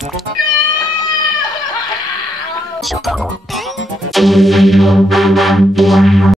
初夏の